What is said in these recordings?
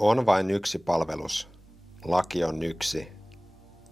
On vain yksi palvelus. Laki on yksi.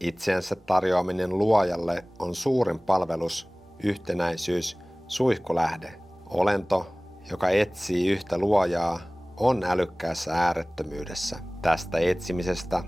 Itseensä tarjoaminen luojalle on suurin palvelus, yhtenäisyys, suihkulähde. Olento, joka etsii yhtä luojaa, on älykkäässä äärettömyydessä. Tästä etsimisestä,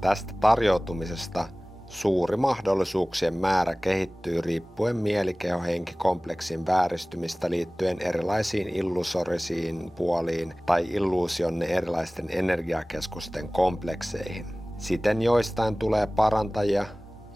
tästä tarjoutumisesta suuri mahdollisuuksien määrä kehittyy riippuen mielikehohenkikompleksin vääristymistä liittyen erilaisiin illusorisiin puoliin tai illuusionne erilaisten energiakeskusten komplekseihin. Siten joistain tulee parantajia,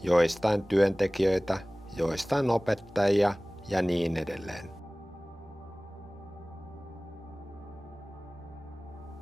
joistain työntekijöitä, joistain opettajia ja niin edelleen.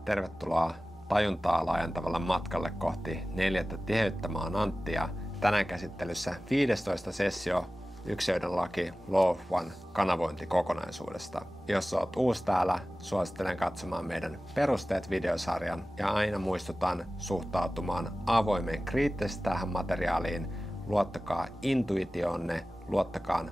Tervetuloa tajuntaa laajentavalle matkalle kohti neljättä tiheyttä. Mä oon Antti ja tänään käsittelyssä 15 sessio yksilöiden laki Law One kanavointikokonaisuudesta. Jos oot uusi täällä, suosittelen katsomaan meidän perusteet videosarjan ja aina muistutan suhtautumaan avoimen kriittisesti tähän materiaaliin. Luottakaa intuitionne, luottakaa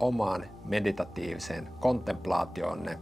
omaan meditatiiviseen kontemplaationne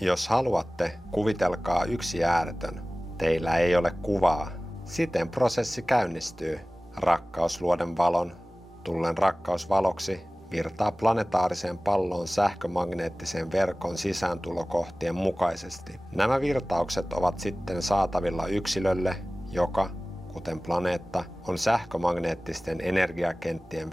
Jos haluatte, kuvitelkaa yksi ääretön. Teillä ei ole kuvaa. Siten prosessi käynnistyy. Rakkaus luoden valon, tullen rakkausvaloksi, virtaa planetaariseen palloon sähkömagneettiseen verkon sisääntulokohtien mukaisesti. Nämä virtaukset ovat sitten saatavilla yksilölle, joka, kuten planeetta, on sähkömagneettisten energiakenttien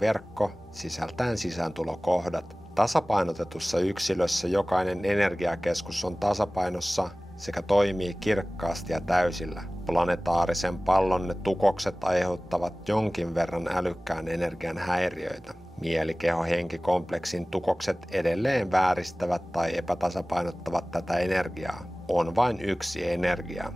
verkko sisältäen sisääntulokohdat, Tasapainotetussa yksilössä jokainen energiakeskus on tasapainossa sekä toimii kirkkaasti ja täysillä. Planetaarisen pallonne tukokset aiheuttavat jonkin verran älykkään energian häiriöitä. Mielikeho-henkikompleksin tukokset edelleen vääristävät tai epätasapainottavat tätä energiaa. On vain yksi energia.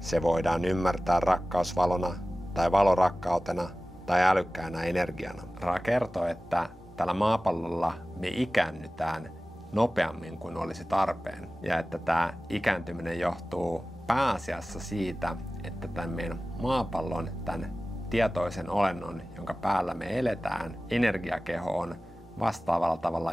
Se voidaan ymmärtää rakkausvalona tai valorakkautena tai älykkäänä energiana. Ra kertoo, että tällä maapallolla me ikäännytään nopeammin kuin olisi tarpeen. Ja että tämä ikääntyminen johtuu pääasiassa siitä, että tämän meidän maapallon, tämän tietoisen olennon, jonka päällä me eletään, energiakeho on vastaavalla tavalla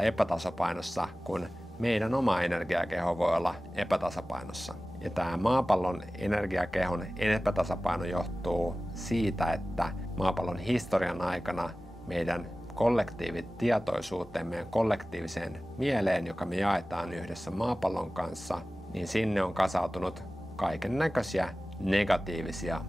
epätasapainossa, kun meidän oma energiakeho voi olla epätasapainossa. Ja tämä maapallon energiakehon epätasapaino johtuu siitä, että maapallon historian aikana meidän kollektiivitietoisuuteen, meidän kollektiiviseen mieleen, joka me jaetaan yhdessä maapallon kanssa, niin sinne on kasautunut kaiken näköisiä negatiivisia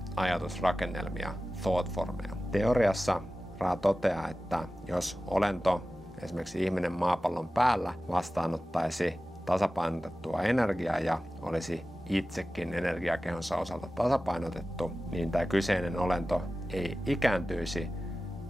ajatusrakennelmia, thoughtformeja. Teoriassa Ra toteaa, että jos olento, esimerkiksi ihminen maapallon päällä, vastaanottaisi tasapainotettua energiaa ja olisi itsekin energiakehonsa osalta tasapainotettu, niin tämä kyseinen olento ei ikääntyisi,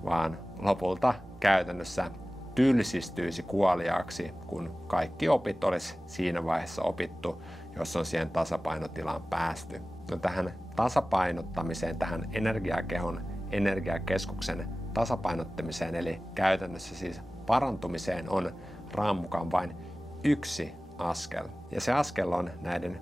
vaan lopulta käytännössä tylsistyisi kuoliaaksi, kun kaikki opit olisi siinä vaiheessa opittu, jos on siihen tasapainotilaan päästy. No tähän tasapainottamiseen, tähän energiakehon, energiakeskuksen tasapainottamiseen, eli käytännössä siis parantumiseen on raan mukaan vain yksi askel. Ja se askel on näiden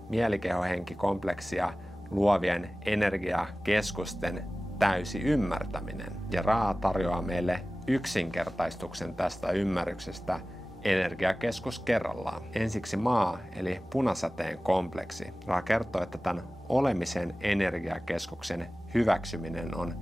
mielikehohenkikompleksia luovien energiakeskusten täysi ymmärtäminen. Ja Raa tarjoaa meille yksinkertaistuksen tästä ymmärryksestä energiakeskus kerrallaan. Ensiksi maa eli punasäteen kompleksi. Raa kertoo, että tämän olemisen energiakeskuksen hyväksyminen on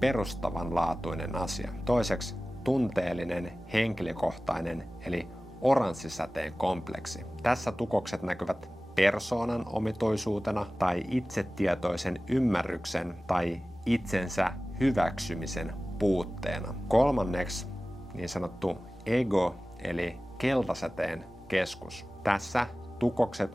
perustavanlaatuinen asia. Toiseksi tunteellinen henkilökohtainen eli oranssisäteen kompleksi. Tässä tukokset näkyvät persoonan omituisuutena tai itsetietoisen ymmärryksen tai itsensä hyväksymisen puutteena. Kolmanneksi niin sanottu ego eli keltasäteen keskus. Tässä tukokset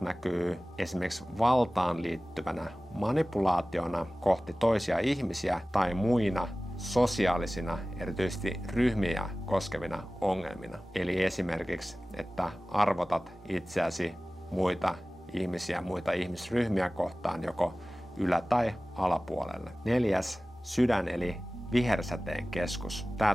näkyy esimerkiksi valtaan liittyvänä manipulaationa kohti toisia ihmisiä tai muina sosiaalisina, erityisesti ryhmiä koskevina ongelmina. Eli esimerkiksi, että arvotat itseäsi muita ihmisiä, muita ihmisryhmiä kohtaan joko ylä- tai alapuolelle. Neljäs, sydän eli vihersäteen keskus. Tämä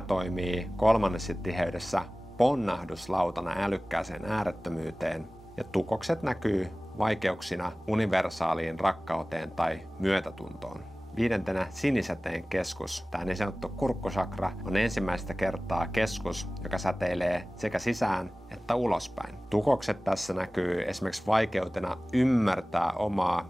toimii kolmannessa tiheydessä ponnahduslautana älykkääseen äärettömyyteen ja tukokset näkyy vaikeuksina universaaliin rakkauteen tai myötätuntoon. Viidentenä sinisäteen keskus. Tämä niin sanottu kurkkusakra on ensimmäistä kertaa keskus, joka säteilee sekä sisään että ulospäin. Tukokset tässä näkyy esimerkiksi vaikeutena ymmärtää omaa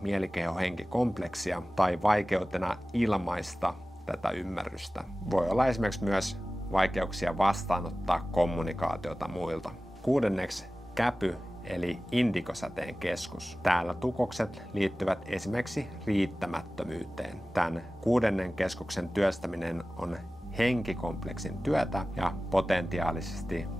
mielikehohenkikompleksia tai vaikeutena ilmaista tätä ymmärrystä. Voi olla esimerkiksi myös vaikeuksia vastaanottaa kommunikaatiota muilta. Kuudenneksi käpy eli indikosäteen keskus. Täällä tukokset liittyvät esimerkiksi riittämättömyyteen. Tämän kuudennen keskuksen työstäminen on henkikompleksin työtä ja potentiaalisesti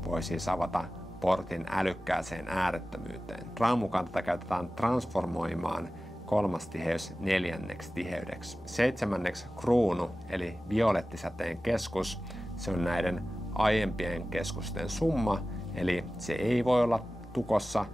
voi siis avata portin älykkääseen äärettömyyteen. Raamukanta käytetään transformoimaan kolmas tiheys neljänneksi tiheydeksi. Seitsemänneksi kruunu eli violettisäteen keskus. Se on näiden aiempien keskusten summa, eli se ei voi olla tukossa,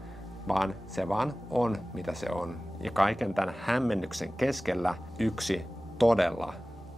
vaan se vaan on mitä se on. Ja kaiken tämän hämmennyksen keskellä yksi todella,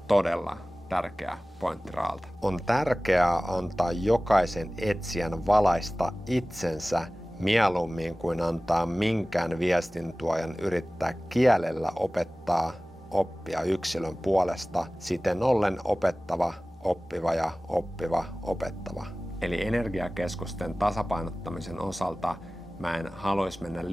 todella tärkeä pointti Raalta. On tärkeää antaa jokaisen etsijän valaista itsensä mieluummin kuin antaa minkään viestintuojan yrittää kielellä opettaa oppia yksilön puolesta, siten ollen opettava, oppiva ja oppiva opettava. Eli energiakeskusten tasapainottamisen osalta mä en haluaisi mennä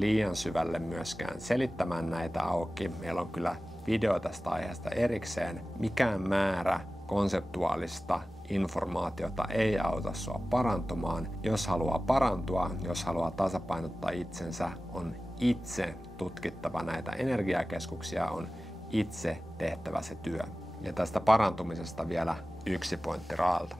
liian syvälle myöskään selittämään näitä auki. Meillä on kyllä video tästä aiheesta erikseen. Mikään määrä konseptuaalista informaatiota ei auta sua parantumaan. Jos haluaa parantua, jos haluaa tasapainottaa itsensä, on itse tutkittava näitä energiakeskuksia, on itse tehtävä se työ. Ja tästä parantumisesta vielä yksi pointti raalta.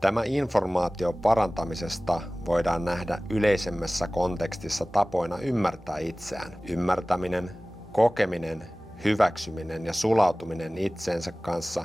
Tämä informaatio parantamisesta voidaan nähdä yleisemmässä kontekstissa tapoina ymmärtää itseään. Ymmärtäminen, kokeminen, hyväksyminen ja sulautuminen itseensä kanssa,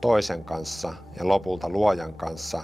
toisen kanssa ja lopulta luojan kanssa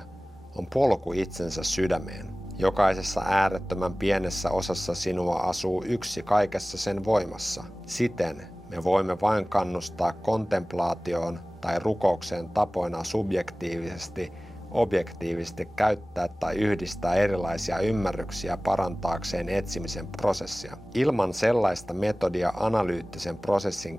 on polku itsensä sydämeen. Jokaisessa äärettömän pienessä osassa sinua asuu yksi kaikessa sen voimassa. Siten me voimme vain kannustaa kontemplaatioon tai rukoukseen tapoina subjektiivisesti, objektiivisesti käyttää tai yhdistää erilaisia ymmärryksiä parantaakseen etsimisen prosessia. Ilman sellaista metodia analyyttisen prosessin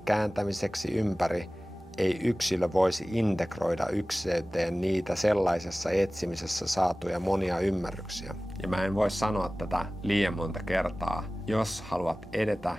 kääntämiseksi ympäri ei yksilö voisi integroida ykseyteen niitä sellaisessa etsimisessä saatuja monia ymmärryksiä. Ja mä en voi sanoa tätä liian monta kertaa. Jos haluat edetä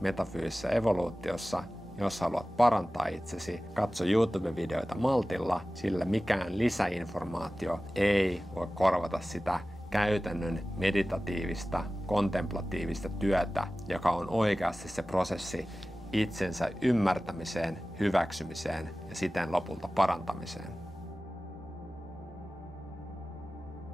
metafyysisessä evoluutiossa, jos haluat parantaa itsesi, katso YouTube-videoita maltilla, sillä mikään lisäinformaatio ei voi korvata sitä käytännön meditatiivista, kontemplatiivista työtä, joka on oikeasti se prosessi itsensä ymmärtämiseen, hyväksymiseen ja siten lopulta parantamiseen.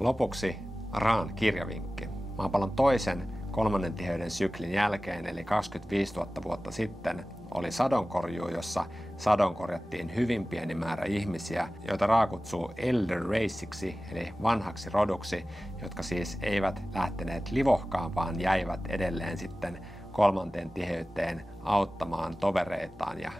Lopuksi Raan kirjavinkki. Maapallon toisen kolmannen tiheyden syklin jälkeen, eli 25 000 vuotta sitten, oli sadonkorjuu, jossa sadon korjattiin hyvin pieni määrä ihmisiä, joita Raa kutsuu Elder Raceiksi, eli vanhaksi roduksi, jotka siis eivät lähteneet livohkaan, vaan jäivät edelleen sitten kolmanteen tiheyteen auttamaan tovereitaan ja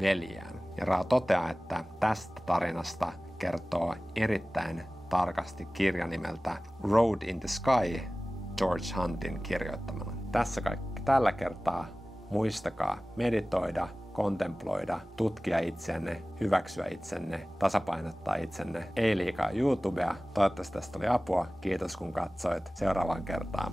veljiään. Ja Raa toteaa, että tästä tarinasta kertoo erittäin tarkasti kirja nimeltä Road in the Sky, George Huntin kirjoittamana. Tässä kaikki tällä kertaa. Muistakaa meditoida, kontemploida, tutkia itsenne, hyväksyä itsenne, tasapainottaa itsenne. Ei liikaa YouTubea. Toivottavasti tästä oli apua. Kiitos kun katsoit. Seuraavaan kertaan.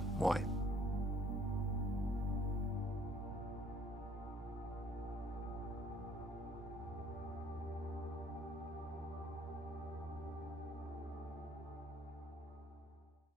Moi!